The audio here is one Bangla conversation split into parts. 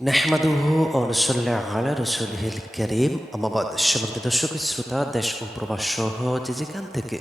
নাহমাদুহু অনুসল্লাহ আলা রসুলহিল করিম। আমাবাদ সমগ্র দর্শক, শ্রোতা, দেশ ও প্রবাস সহ যে যেখান থেকে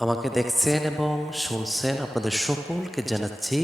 আমাকে দেখছেন এবং শুনছেন, আপনাদের সকলকে জানাচ্ছি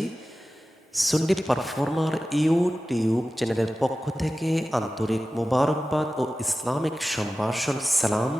সুন্ডি পারফর্মার ইউটিউব চ্যানেলের পক্ষ থেকে আন্তরিক মোবারকবাদ ও ইসলামিক সম্ভাষণ সালাম।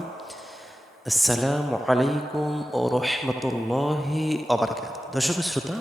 আসসালামু আলাইকুম ও রহমতুল্লাহি দর্শক শ্রোতা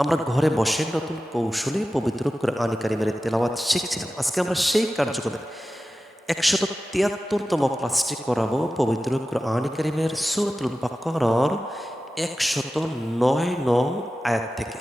আমরা ঘরে বসে নতুন কৌশলে পবিত্র কোরআনী কারিমের তেলাওয়াত শিখছিলাম। আজকে আমরা সেই কার্যক্রমের একশত তিয়াত্তরতম ক্লাসটি করাবো। পবিত্র কোরআনী কারিমের সুরতুল বাকরার একশত নয় নং আয়াত থেকে।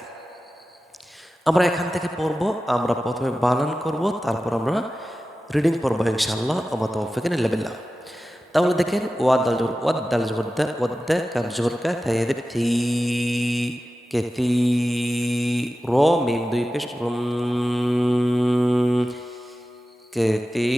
আমরা এখান থেকে পড়ব, আমরা প্রথমে বানান করব, তারপর আমরা রিডিং পড়ব ইনশাল্লাহ আমার তৌফিকেন লেবেল্লা তাহলে দেখেন, ওয়াদ ওয়াদ ওয়াদ দা কাব জবর কা তাইদ কেতি র মিম দুই পেশ রুম কেতি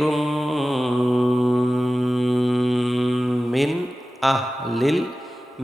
রুম মিন আহলিল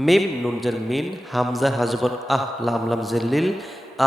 মিম নুন জের মিন হামজা হাজবর আহ লাম লাম জের লিল,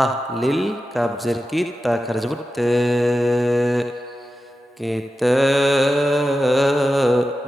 আহ লিল কাব জের কি তা খারে জবর তে। কিতাব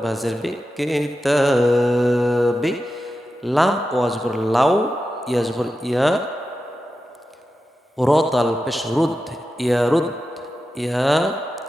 বাজের বি কিতাবি লাম ওয়াজবর লাউ ইয়াজবর ইয়া রতাল পেশ রুদ ইয়া রুদ ইয়া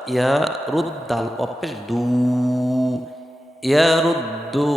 ইয়া রুদ্দাল অপেশ দু ইয়া রুদ্দু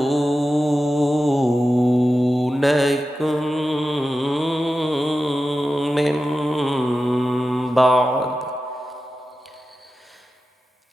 নাইকুম মিন বাদ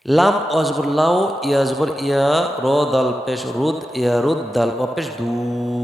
লাম অজবর লাউ ইয়াজবর ইয়া র দাল পেশ রুদ ইয়া রুদ দাল ও পেশ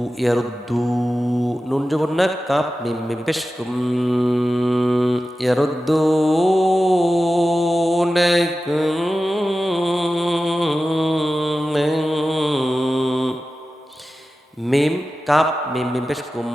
দু ইয়া রুদ্দু নুন জবর না, কাপ মিম মিম পেশ কুম ইয়া রুদ্দু মিম, কাপ মিম মিম পেশ কুম।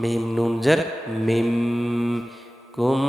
মিম নুন জের মিম কুম।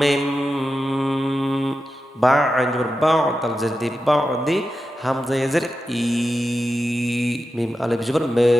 মিম বা আঞ্জবর বা তাল জের দি বা দি হামজা ইয়াজের ই। মিম আলিফ জবর মে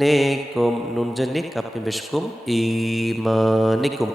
নেকুম নুন জের নি কাপ মিম পেশ কুম ইমানিকুম।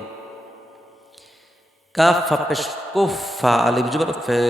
কাফ পেশ কুফা আলিফ জবর ফে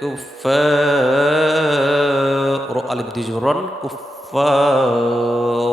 কুফা র আলিফ দি জবর রন কুফা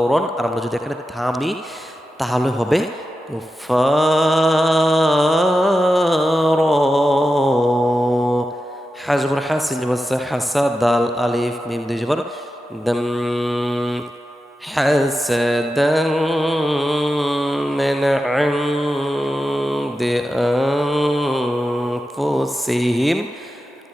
রন। আর আমরা যদি এখানে থামি, তাহলে হবে কুফারা হাজবর হাসিন জবর হাসা দাল আলিফ মিম দুই জবর দম حسدا من عند أنفسهم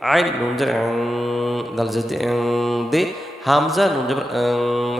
عين نون جر دال جد عند হামজা নুন জবর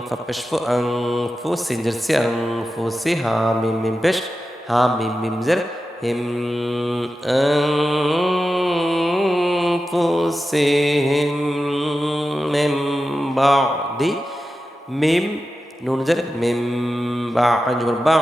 ফাপেশ ফু আং ফু সিনজের সি আং ফু সি হা মিম মিম পেশ হা মিম মিম জের হিম আং ফু সি হিম মিম বাদি মিম নুন জের মিম বা আইন জবর বা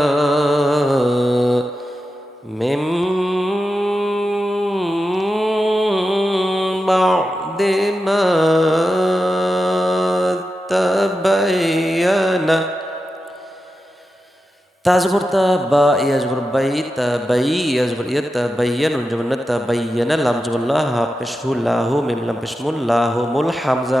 তাজবর তা বা ইয়াজবর বাই তা বাই ইয়াজবর ইয়া তা বাইয়া নুন জবর তা বাইয়ানা, লাম জবর লাহা পেশহু লাহু, মিম লাম পেশমুল লাহু মুল হামজা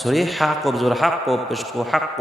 সরি হাক জবর হাক পেশকু হাক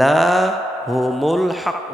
লা হুমুল হাক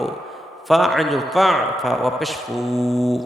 ফা আন ফা ফা, ওয়া পেশফু,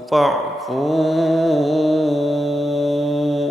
ফা, ফু,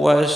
ওয়াস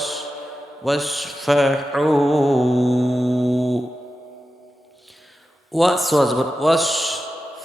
ওয়াসফাহু ওয়াস ওয়াজবর ওয়াস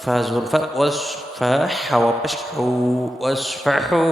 ف واشفح وبشحوا واشفحوا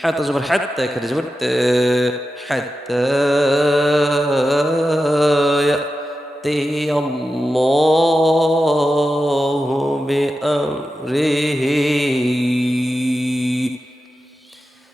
حتى زبر حتى كده حتى يأتي الله بأمره.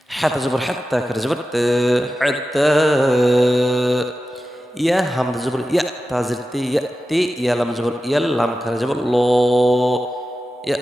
حتى زبر حتى كده حتى ইয়া হামদা জবর ইয়া তাজির তে ইয়া তে ইয়া লাম জবর ইয়া লাম খারা জবর ল ইয়া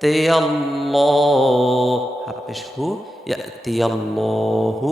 তে আল্লাহ হাফেশ হু ইয়া তে আল্লাহু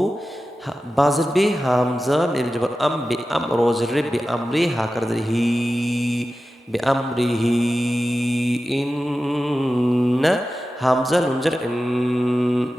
বাজের বি হামজা মেম জবর আম, বি আম, রোজের রে, বি আমরি হাকার হি বি আমরি হি, ইন হামজা নুনজার ইন,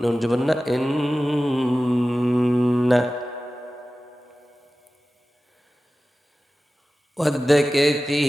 নুন জবর না ود كثير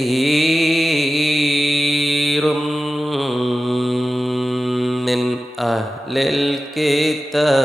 من أهل الكتاب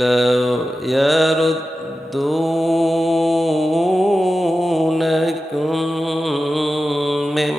لو يردونكم من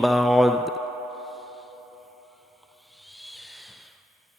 بعد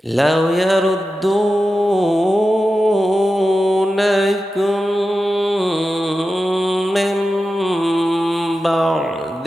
لو يردونكم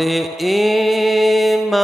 بعد إيمانكم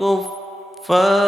كفارا.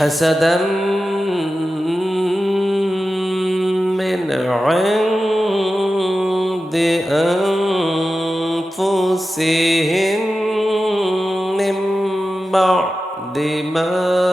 حسدا من عند أنفسهم من بعد ما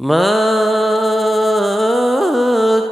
ما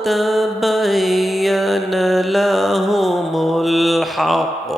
تبين لهم الحق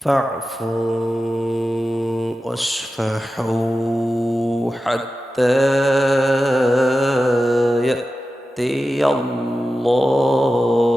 فاعفوا واصفحوا حتى يأتي الله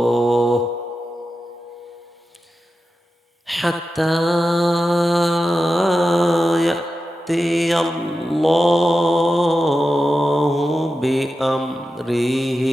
حتى يأتي الله بأمره.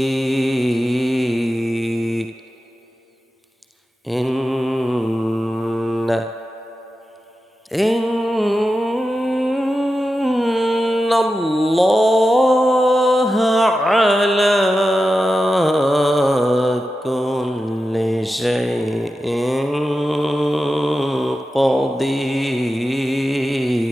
إن إن الله على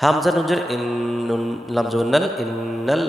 হামজা জবন্নাল ইন্নাল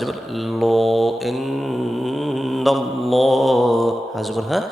জবর? লো ইন্নাল্লাহ হাজবর হ্যাঁ?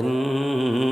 ইন্নাল্লাহ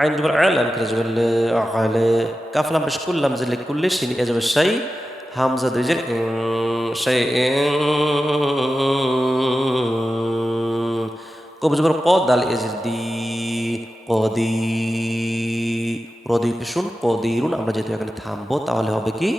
আইন জবর, আলাম কারে জবর? আলে কাফ লাম পেশ কুল্লাম জেলে কুল্লে শিনি এ জবর শাই হামজা দুই জের শাই কব জবর, ক দাল দি কদি প্রদীপ শুন কদিরুন আমরা যেহেতু এখানে থামবো তাহলে হবে কি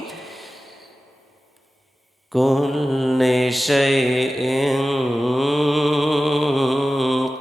কুল্লি শাইইন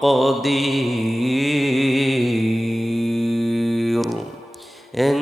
قدير إن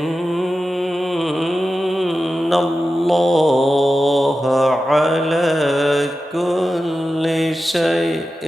الله على كل شيء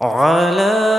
على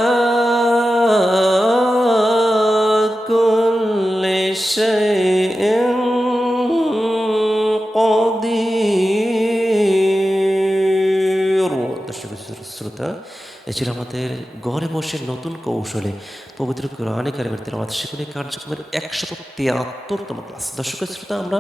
এ ছিল আমাদের ঘরে বসে নতুন কৌশলে পবিত্র কোরআনে কারিমের তেল আমাদের সেখানে কার্যক্রমের একশো তিয়াত্তরতম ক্লাস দর্শক শ্রোতা, আমরা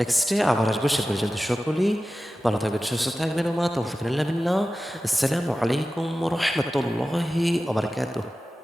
নেক্সটে আবার আসব সে পর্যন্ত। সকলেই ভালো থাকবেন, সুস্থ থাকবেন মা তৌফিক আসসালামু আলাইকুম রহমতুল্লাহি ওবরাকাতুহ